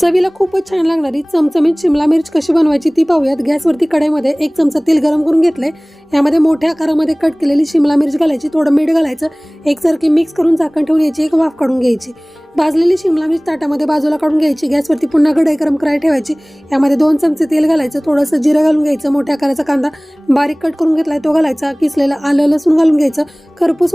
चवीला खूपच छान लागणारी चमचमीत शिमला मिर्च कशी बनवायची ती पाहूयात. गॅसवरती कढईमध्ये एक चमचा तेल गरम करून घेतले यामध्ये मोठ्या आकारामध्ये कट केलेली शिमला मिरच घालायची. थोडं मीठ घालायचं. एकसारखी मिक्स करून झाकण ठेवून यायची एक वाफ काढून घ्यायची. भाजलेली शिमला मिरच ताटामध्ये बाजूला काढून घ्यायची. गॅसवरती पुन्हा कढई गरम करायला ठेवायची. यामध्ये दोन चमचे तेल घालायचं. थोडंसं जिरं घालून घ्यायचं. मोठ्या आकाराचा कांदा बारीक कट करून घेतलाय. तो घालायचा. किसलेलं आलं लसूण घालून घ्यायचं. खरपूस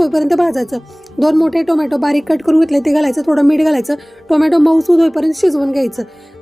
होईपर्यंत भाजायचं. दोन मोठे टोमॅटो बारीक कट करून घेतले. ते घालायचं. थोडं मीठ घालायचं. टोमॅटो मऊसूद होईपर्यंत शिजवून घ्यायचं.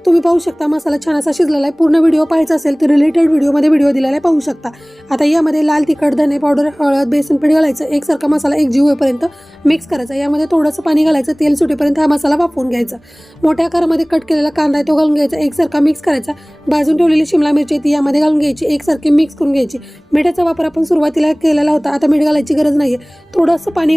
तुम्ही पाहू शकता मसाला छान असा शिजलेला आहे. पूर्ण व्हिडिओ पाहायचा असेल तर रिलेटेड व्हिडिओमध्ये व्हिडिओ दिलेला आहे पाहू शकता. आता यामध्ये लाल तिखट धने पावडर हळद बेसन पीठ घालायचं. एकसारखा मसाला एक जीव होईपर्यंत मिक्स करायचा. यामध्ये थोडंसं पाणी घालायचं. तेल सुटेपर्यंत हा मसाला वाफवून घ्यायचा. मोठ्या आकारामध्ये कट केलेला कांदा आहे तो घालून घ्यायचा. एकसारखा मिक्स करायचा. भाजून ठेवलेली शिमला मिरची ती यामध्ये घालून घ्यायची. एकसारखी मिक्स करून घ्यायची. मिठाचा वापर आपण सुरुवातीला केलेला होता. आता मीठ घालायची गरज नाही थोडंसं पाणी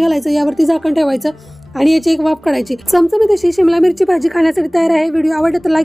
घालायचं. यावरती झाकण ठेवायचं. आणि याची एक वाफ काढायची. चमचमीत अशी शिमला मिरची भाजी खाण्यासाठी तयार आहे. व्हिडिओ आवडला तर लाईक